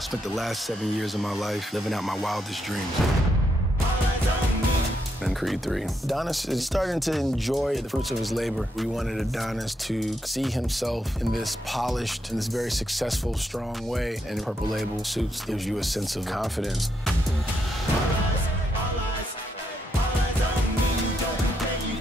I spent the last seven years of my life living out my wildest dreams. In Creed 3. Adonis is starting to enjoy the fruits of his labor. We wanted Adonis to see himself in this polished in this very successful, strong way. And Purple Label suits gives you a sense of confidence.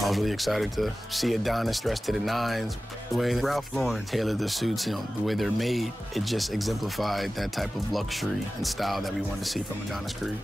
I was really excited to see Adonis dressed to the nines. The way Ralph Lauren tailored the suits, you know, the way they're made, it just exemplified that type of luxury and style that we wanted to see from Adonis Creed.